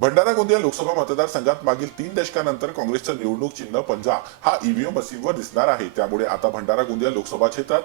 भंडारा गोंदिया लोकसभा मतदारसंघात मागील तीन दशकानंतर काँग्रेसचं निवडणूक चिन्ह पंजा हा ईव्हीएम मशीनवर दिसणार आहे. त्यामुळे आता भंडारा गोंदिया लोकसभा क्षेत्रात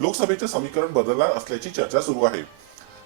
लोकसभेचे समीकरण बदलणार असल्याची चर्चा सुरू आहे.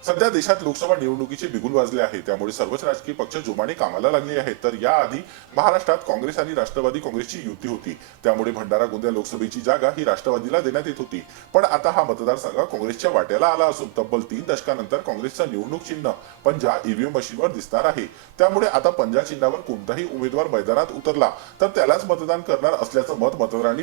सध्या देशात लोकसभा निवडणुकीचे बिगुल वाजले आहे. त्यामुळे सर्वच राजकीय पक्ष जोमाने कामाला लागले आहेत. तर याआधी महाराष्ट्रात काँग्रेस आणि राष्ट्रवादी काँग्रेसची युती होती. त्यामुळे भंडारा गोंदिया लोकसभेची जागा ही राष्ट्रवादीला देण्यात येत होती. पण आता हा मतदारसंघ काँग्रेसच्या वाट्याला आला असून तब्बल तीन दशकानंतर काँग्रेसचं निवडणूक चिन्ह पंजा ईव्हीएम मशीनवर दिसणार आहे त्यामुळे आता पंजा चिन्हावर कोणताही उमेदवार मैदानात उतरला तर त्यालाच मतदान करणार असल्याचं मत मतदारांनी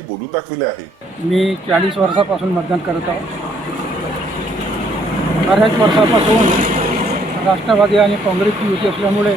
बोलून दाखविले आहे. मी चाळीस वर्षापासून मतदान करत आहोत बऱ्याच वर्षापासून राष्ट्रवादी आणि काँग्रेसची युती असल्यामुळे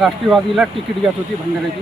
राष्ट्रवादीला तिकीट घेत होती भंडाऱ्याची.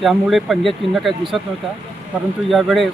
त्यामुळे पंजा चिन्ह काही दिसत नव्हता. परंतु यावेळेस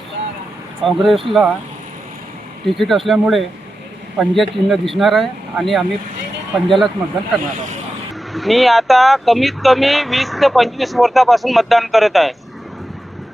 काँग्रेसला तिकीट असल्यामुळे पंजा चिन्ह दिसणार आहे आणि आम्ही पंजालाच मतदान करणार आहोत. मी आता कमीत कमी वीस ते पंचवीस वर्षापासून मतदान करत आहे.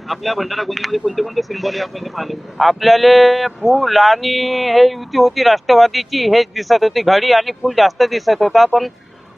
आपल्या भंडारा गोंदियामध्ये कोणते कोणते सिंबल आहे आपण पाहिले? आपल्याला फूल आणि हे युती होती राष्ट्रवादीची हेच दिसत होती. घडी आणि फूल जास्त दिसत होता पण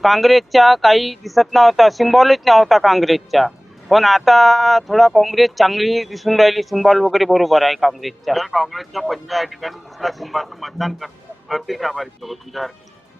काँग्रेसच्या काही दिसत नव्हता सिम्बॉलच नव्हता काँग्रेसच्या. पण आता थोडा काँग्रेस चांगली दिसून राहिली सिम्बॉल वगैरे बरोबर आहे काँग्रेसच्या. जर काँग्रेसच्या पंजा या ठिकाणी दुसऱ्या सिंबाचं मतदान कर- करतील का बारीक लोक तुमच्या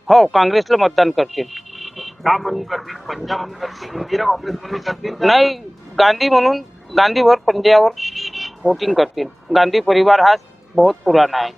हो काँग्रेसला मतदान करतील. का म्हणून करतील? पंजा म्हणून करतील? इंदिरा काँग्रेस म्हणून करतील? नाही गांधी म्हणून गांधीवर पंजावर वोटिंग करतील. गांधी परिवार हा बहुत पुराणा आहे.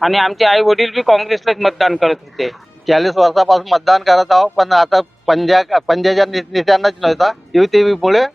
आणि आमचे आई वडील बी काँग्रेसलाच मतदान करत होते. चाळीस वर्षापासून मतदान करत आहोत पण आता पंजा पंजाच्या नि- निशाणच नव्हता. युतीमुळे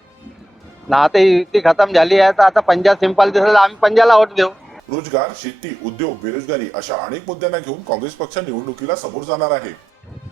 ना आता युती खतम झाली आहे तर आता पंजा सिंपल दिसलं आम्ही पंजाला वोट देऊ. रोजगार शेती उद्योग बेरोजगारी अशा अनेक मुद्द्यांना घेऊन काँग्रेस पक्ष निवडणुकीला समोर जाणार आहे.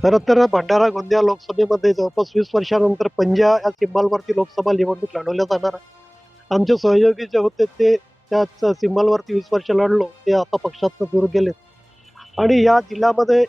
खरं तर भंडारा गोंदिया लोकसभेमध्ये जवळपास वीस वर्षानंतर पंजा या सिंबलवरती लोकसभा निवडणूक लढवल्या जाणार आहे. आमचे सहयोगी जे होते ते त्याच सिंबलवरती वीस वर्ष लढलो ते आता पक्षात दूर गेलेत. आणि या जिल्ह्यामध्ये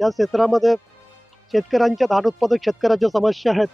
या क्षेत्रामध्ये शेतकऱ्यांच्या धान उत्पादक शेतकऱ्यांच्या समस्या आहेत.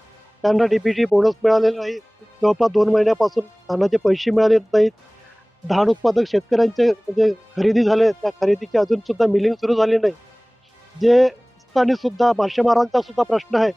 त्यांना डी बी टी बोनस मिळालेला नाही. जवळपास दोन महिन्यापासून धानाचे पैसे मिळाले नाहीत. धान उत्पादक शेतकऱ्यांचे म्हणजे खरेदी झाले त्या खरेदीची अजूनसुद्धा मिलिंग सुरू झाली नाही. जे स्थानिकसुद्धा मासेमारांचा सुद्धा प्रश्न आहे.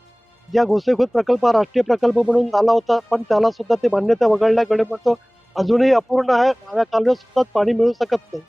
या घोसेखोद प्रकल्प हा राष्ट्रीय प्रकल्प म्हणून झाला होता पण त्याला सुद्धा ते मान्यता वगळल्याकडे म्हणतो अजूनही अपूर्ण आहे. नव्या कालव्यात सुद्धा पाणी मिळू शकत नाही.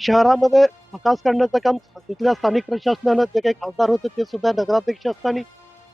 शहरामध्ये प्रकाश करण्याचं काम तिथल्या स्थानिक प्रशासनानं जे काही खासदार होते ते सुद्धा नगराध्यक्ष असताना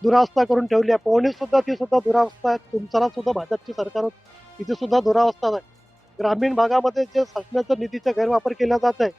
दुरावस्था करून ठेवली आहे. पोहणी सुद्धा ती सुद्धा दुरावस्था आहे. तुमचाला सुद्धा भाजपची सरकार होती. तिथे सुद्धा दुरावस्था आहे ग्रामीण भागामध्ये जे शासनाचा निधीचा गैरवापर केला जात आहे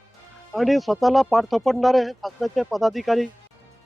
आणि स्वतःला पाठ थोपडणारे हे शासनाचे पदाधिकारी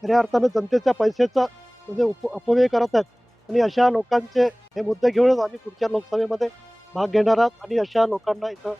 खऱ्या अर्थानं जनतेच्या पैशाचा म्हणजे उप अपव्यय करत आहेत. आणि अशा लोकांचे हे मुद्दे घेऊनच आम्ही पुढच्या लोकसभेमध्ये भाग घेणार आहोत. आणि अशा लोकांना इथं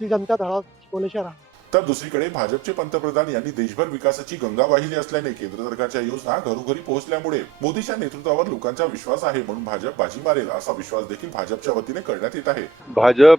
जी जनता धडा शिकवल्याशिवाय राहणार. तर दुसरीकडे भाजपचे पंतप्रधान यांनी देशभर विकासाची गंगा वाहिली असल्याने केंद्र सरकारच्या योजना घरोघरी पोहोचल्यामुळे मोदीच्या नेतृत्वावर लोकांचा विश्वास आहे म्हणून भाजप बाजी मारेल असा विश्वास देखील भाजपच्या वतीने करण्यात येत आहे. भाजप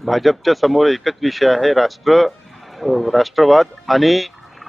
भाजपच्या समोर एकच विषय आहे राष्ट्र राष्ट्रवाद आणि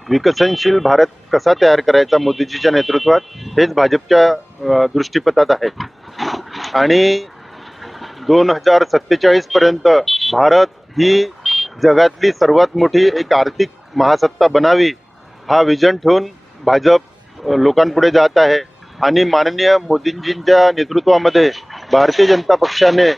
विकसनशील भारत कसा तयार करायचा मोदीजीच्या नेतृत्वात हेच भाजपच्या दृष्टीपथात आहे. आणि दोन हजार सत्तेचाळीसपर्यंत भारत ही जगातली सर्वात मोठी एक आर्थिक महासत्ता बनावी हा विजन ठेवून भाजप लोकांपुढे जात आहे. आणि माननीय मोदींजींच्या नेतृत्वामध्ये भारतीय जनता पक्षाने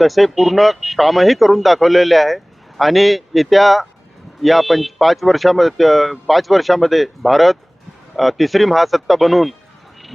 तसे पूर्ण कामही करून दाखवलेले आहे. आणि येत्या या पंच पाच वर्षामध्ये पाच वर्षामध्ये भारत तिसरी महासत्ता बनून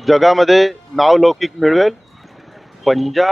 जगामध्ये नावलौकिक मिळवेल. पंजा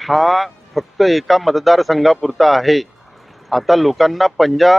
हा फक्त एका मतदारसंघापुरता आहे. आता लोकांना पंजा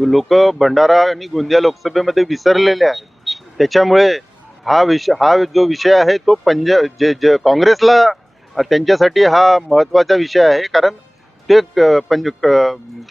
लोक भंडारा आणि गोंदिया लोकसभेमध्ये विसरलेले आहेत. त्याच्यामुळे हा विषय हा जो विषय आहे तो पंजा जे जे काँग्रेसला त्यांच्यासाठी हा महत्त्वाचा विषय आहे. कारण ते पंज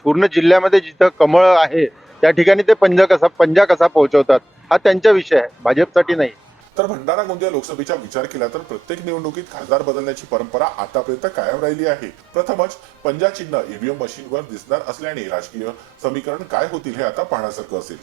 पूर्ण जिल्ह्यामध्ये जिथं कमळ आहे त्या ठिकाणी ते पंजा कसा पंजा कसा पोहोचवतात. हा त्यांचा विषय आहे. भाजपसाठी नाही. तर भंडारा गोंदिया लोकसभेचा विचार केला तर प्रत्येक निवडणुकीत खासदार बदलण्याची परंपरा आतापर्यंत कायम राहिली आहे. प्रथमच पंजा चिन्ह ईव्हीएम मशीनवर दिसणार असल्याने राजकीय समीकरण काय होतील हे आता पाहण्यासारखं असेल.